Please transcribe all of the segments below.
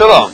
Shalom.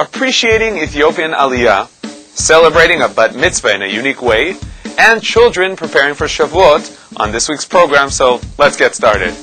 Appreciating Ethiopian Aliyah, celebrating a bat mitzvah in a unique way, and children preparing for Shavuot on this week's program, so let's get started.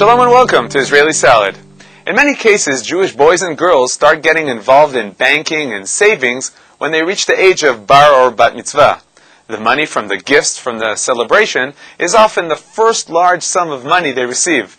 Shalom and welcome to Israeli Salad. In many cases, Jewish boys and girls start getting involved in banking and savings when they reach the age of bar or bat mitzvah. The money from the gifts from the celebration is often the first large sum of money they receive.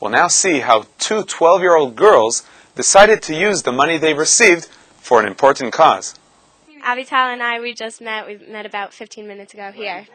We'll now see how two 12 year old girls decided to use the money they received for an important cause. Avital and I, we just met. We met about 15 minutes ago here.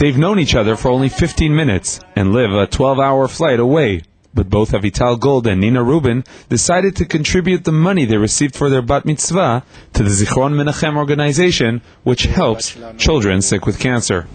They've known each other for only 15 minutes and live a 12 hour flight away. But both Avital Gold and Nina Rubin decided to contribute the money they received for their bat mitzvah to the Zichron Menachem organization, which helps children sick with cancer.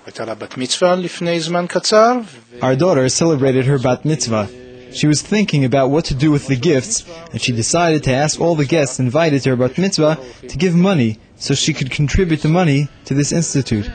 Our daughter celebrated her bat mitzvah. She was thinking about what to do with the gifts, and she decided to ask all the guests invited to her bat mitzvah to give money so she could contribute the money to this institute.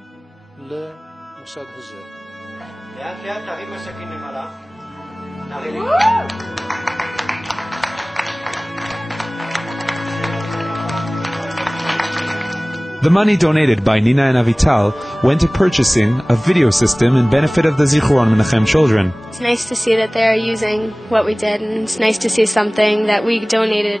The money donated by Nina and Avital went to purchasing a video system in benefit of the Zichron Menachem children. It's nice to see that they're using what we did, and it's nice to see something that we donated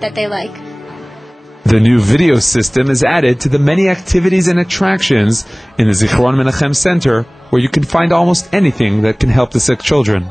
that they like. The new video system is added to the many activities and attractions in the Zichron Menachem Center, where you can find almost anything that can help the sick children.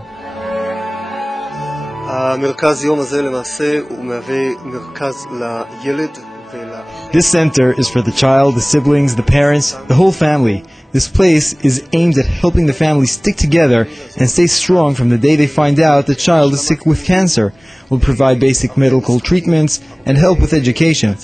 This center is for the child, the siblings, the parents, the whole family. This place is aimed at helping the family stick together and stay strong from the day they find out the child is sick with cancer. We'll provide basic medical treatments and help with education.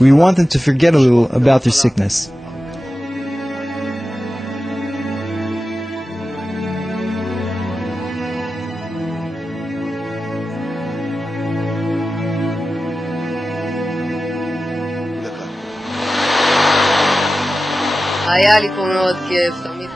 We want them to forget a little about their sickness.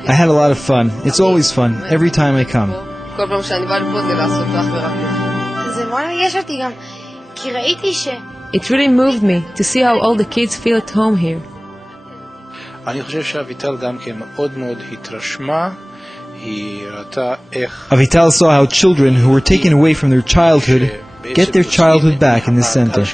I had a lot of fun. It's always fun, every time I come. It really moved me to see how all the kids feel at home here. Avital saw how children who were taken away from their childhood get their childhood back in the center.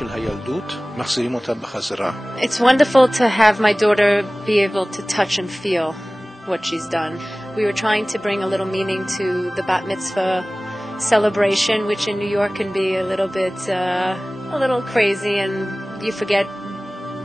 It's wonderful to have my daughter be able to touch and feel what she's done. We were trying to bring a little meaning to the bat mitzvah celebration, which in New York can be a little bit, uh, a little crazy, and you forget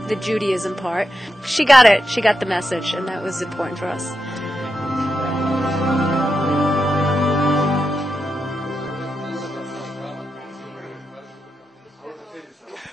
the Judaism part. She got it. She got the message, and that was important for us.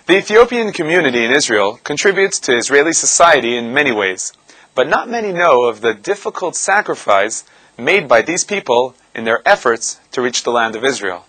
The Ethiopian community in Israel contributes to Israeli society in many ways, but not many know of the difficult sacrifice made by these people in their efforts to reach the land of Israel.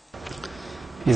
May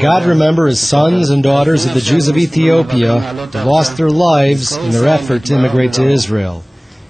God remember his sons and daughters of the Jews of Ethiopia who lost their lives in their effort to immigrate to Israel.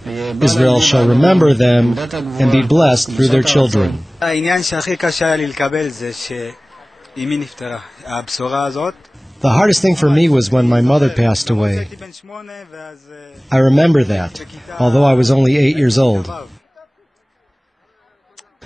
Israel shall remember them and be blessed through their children. The hardest thing for me was when my mother passed away. I remember that, although I was only eight years old.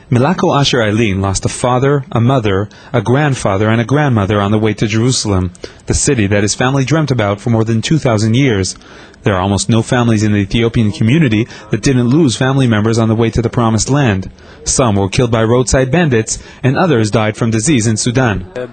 Milako Asher Eileen lost a father, a mother, a grandfather, and a grandmother on the way to Jerusalem, the city that his family dreamt about for more than 2,000 years. There are almost no families in the Ethiopian community that didn't lose family members on the way to the Promised Land. Some were killed by roadside bandits, and others died from disease in Sudan. On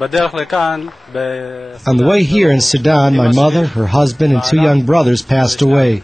the way here in Sudan, my mother, her husband, and two young brothers passed away.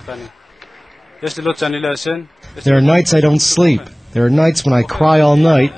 There are nights I don't sleep. There are nights when I cry all night.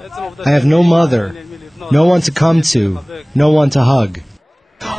I have no mother, no one to come to, no one to hug.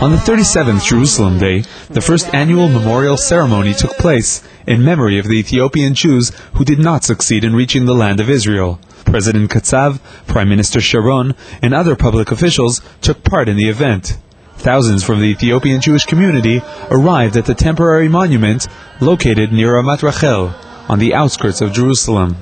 On the 37th Jerusalem Day, the first annual memorial ceremony took place in memory of the Ethiopian Jews who did not succeed in reaching the land of Israel. President Katsav, Prime Minister Sharon, and other public officials took part in the event. Thousands from the Ethiopian Jewish community arrived at the temporary monument located near Ramat Rachel, on the outskirts of Jerusalem.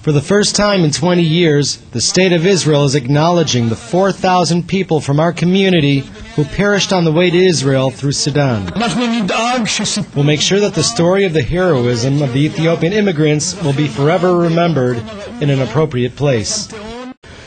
For the first time in 20 years, the State of Israel is acknowledging the 4,000 people from our community who perished on the way to Israel through Sudan. We'll make sure that the story of the heroism of the Ethiopian immigrants will be forever remembered in an appropriate place.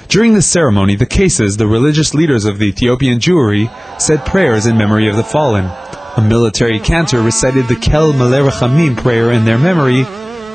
During the ceremony, the cases, the religious leaders of the Ethiopian Jewry, said prayers in memory of the fallen. A military cantor recited the Kel Malei Rachamim prayer in their memory,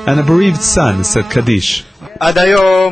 and a bereaved son said Kaddish. Until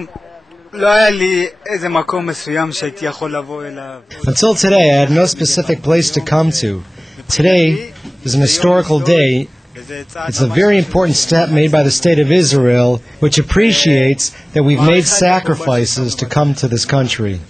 today, I had no specific place to come to. Today is an historical day. It's a very important step made by the State of Israel, which appreciates that we've made sacrifices to come to this country.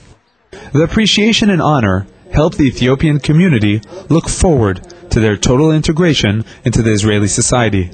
The appreciation and honor help the Ethiopian community look forward to their total integration into the Israeli society.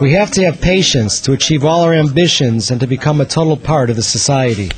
We have to have patience to achieve all our ambitions and to become a total part of the society.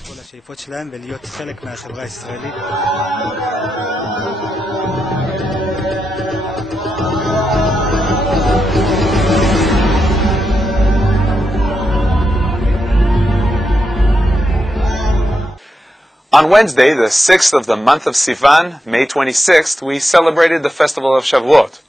On Wednesday, the 6th of the month of Sivan, May 26th, we celebrated the festival of Shavuot.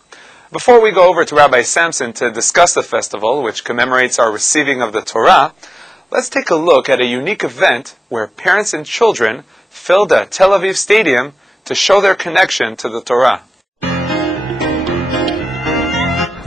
Before we go over to Rabbi Samson to discuss the festival, which commemorates our receiving of the Torah, let's take a look at a unique event where parents and children filled a Tel Aviv stadium to show their connection to the Torah.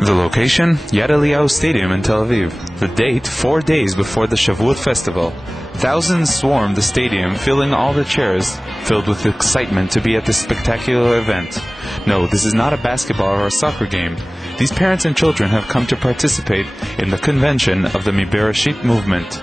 The location, Yad Eliyahu Stadium in Tel Aviv. The date, four days before the Shavuot festival. Thousands swarmed the stadium, filling all the chairs, filled with excitement to be at this spectacular event. No, this is not a basketball or a soccer game. These parents and children have come to participate in the convention of the Mibereshit movement.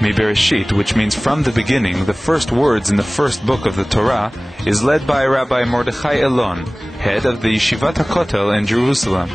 Mibereshit, which means from the beginning, the first words in the first book of the Torah, is led by Rabbi Mordechai Elon, head of the Yeshivat HaKotel in Jerusalem.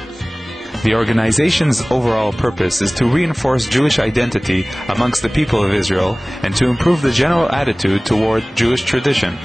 The organization's overall purpose is to reinforce Jewish identity amongst the people of Israel and to improve the general attitude toward Jewish tradition.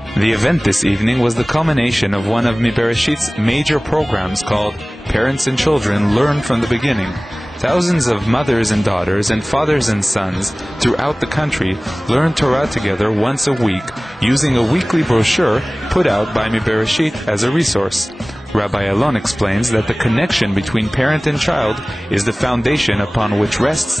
The event this evening was the culmination of one of Mibereshit's major programs called Parents and Children Learn from the Beginning. Thousands of mothers and daughters and fathers and sons throughout the country learn Torah together once a week using a weekly brochure put out by Mibereshit as a resource. Rabbi Elon explains that the connection between parent and child is the foundation upon which rests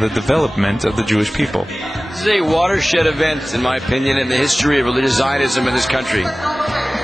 the development of the Jewish people. This is a watershed event, in my opinion, in the history of religious Zionism in this country.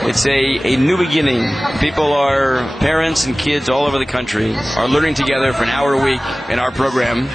It's a, a new beginning. People are, parents and kids all over the country, are learning together for an hour a week in our program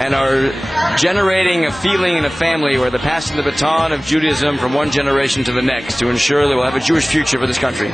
and are generating a feeling in a family where they're passing the baton of Judaism from one generation to the next to ensure that we'll have a Jewish future for this country.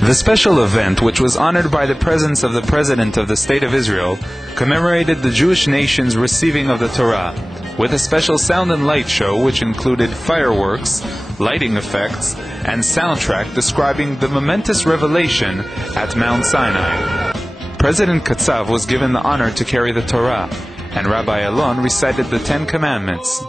The special event, which was honored by the presence of the President of the State of Israel, commemorated the Jewish nation's receiving of the Torah, with a special sound and light show which included fireworks, lighting effects, and soundtrack describing the momentous revelation at Mount Sinai. President Katsav was given the honor to carry the Torah, and Rabbi Elon recited the Ten Commandments.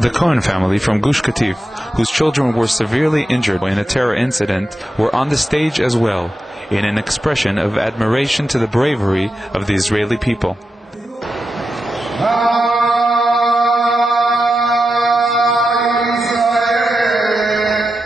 The Cohen family from Gush Katif, whose children were severely injured in a terror incident, were on the stage as well, in an expression of admiration to the bravery of the Israeli people.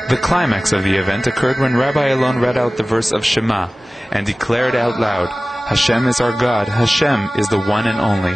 The climax of the event occurred when Rabbi Elon read out the verse of Shema and declared out loud, Hashem is our God, Hashem is the one and only.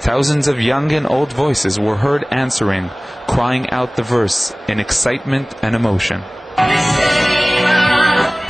Thousands of young and old voices were heard answering, crying out the verse in excitement and emotion.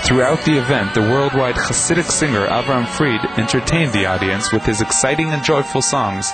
Throughout the event, the worldwide Hasidic singer Avram Fried entertained the audience with his exciting and joyful songs.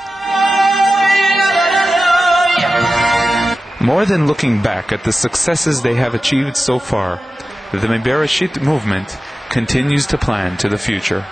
More than looking back at the successes they have achieved so far, the Mibereshit movement continues to plan to the future.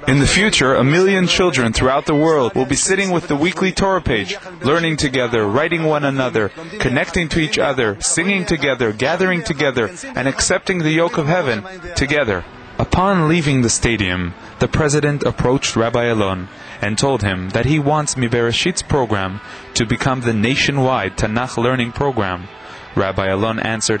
In the future, a million children throughout the world will be sitting with the weekly Torah page, learning together, writing one another, connecting to each other, singing together, gathering together, and accepting the yoke of heaven together. Upon leaving the stadium, the president approached Rabbi Elon and told him that he wants Mibereshit's program to become the nationwide Tanakh learning program. Rabbi Elon answered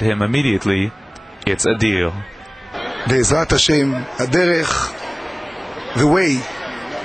him immediately It's a deal. בעזרת השם, הדרך, the way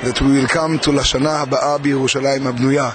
that we will come to לשנה הבאה בירושלים הבנויה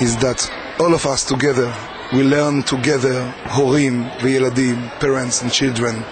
is that all of us together we learn together, הורים וילדים, parents and children,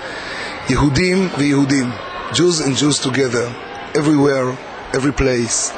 יהודים ויהודים, Jews and Jews together, everywhere, every place,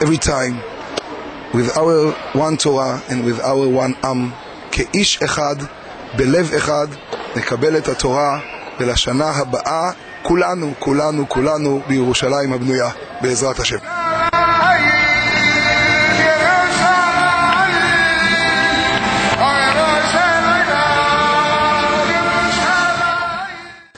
every time, with our one Torah and with our one עם, כאיש אחד, בלב אחד, נקבל את התורה ולשנה הבאה כולנו, כולנו, כולנו בירושלים הבנויה, בעזרת השם.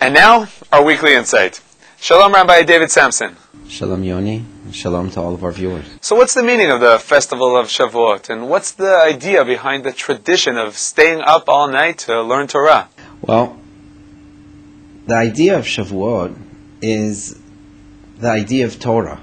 And now, our weekly insight. Shalom, Rabbi David Sampson. Shalom Yoni, shalom to all of our viewers. So, what's the meaning of the festival of Shavuot, and what's the idea behind the tradition of staying up all night to learn Torah? Well, the idea of Shavuot is the idea of Torah.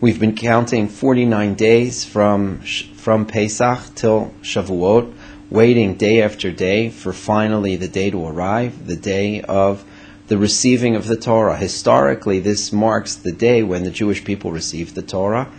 We've been counting 49 days from from Pesach till Shavuot, waiting day after day for finally the day to arrive, the day of the receiving of the Torah. Historically, this marks the day when the Jewish people received the Torah.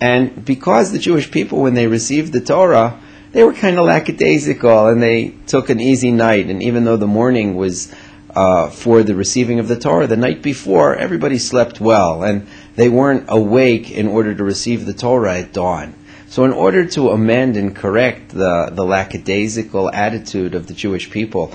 And because the Jewish people, when they received the Torah, they were kind of lackadaisical and they took an easy night. And even though the morning was uh, for the receiving of the Torah, the night before, everybody slept well and they weren't awake in order to receive the Torah at dawn. So, in order to amend and correct the, the lackadaisical attitude of the Jewish people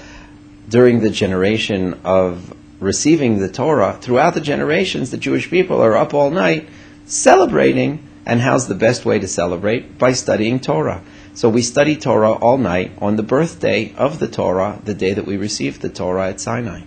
during the generation of receiving the Torah, throughout the generations, the Jewish people are up all night celebrating. And how's the best way to celebrate? By studying Torah. So we study Torah all night on the birthday of the Torah, the day that we received the Torah at Sinai.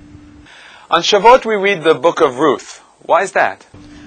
On Shavuot, we read the book of Ruth. Why is that?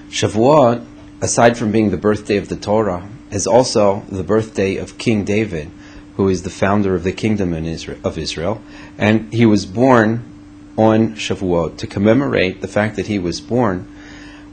Shavuot, aside from being the birthday of the Torah, is also the birthday of King David, who is the founder of the kingdom in Israel, of Israel. And he was born on Shavuot. To commemorate the fact that he was born,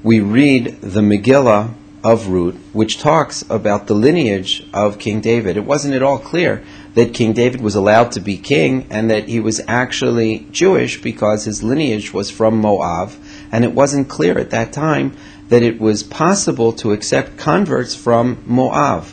we read the Megillah of Ruth, which talks about the lineage of King David. It wasn't at all clear that King David was allowed to be king and that he was actually Jewish because his lineage was from Moab, and it wasn't clear at that time that it was possible to accept converts from Moab.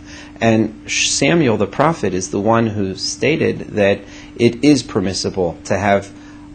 And Samuel the prophet is the one who stated that it is permissible to have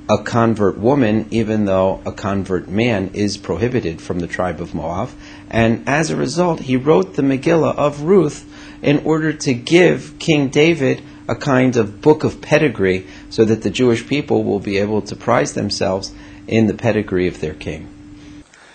a convert woman, even though a convert man is prohibited from the tribe of Moab. And as a result, he wrote the Megillah of Ruth in order to give King David a kind of book of pedigree so that the Jewish people will be able to prize themselves in the pedigree of their king.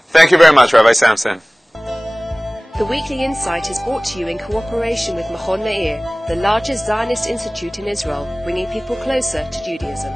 Thank you very much, Rabbi Samson. The Weekly Insight is brought to you in cooperation with Machon Meir, the largest Zionist institute in Israel, bringing people closer to Judaism.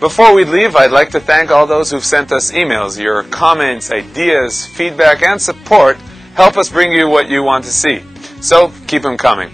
Before we leave, I'd like to thank all those who've sent us emails. Your comments, ideas, feedback, and support help us bring you what you want to see. So keep them coming.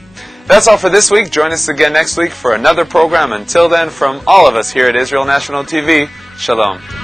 That's all for this week. Join us again next week for another program. Until then, from all of us here at Israel National TV, Shalom.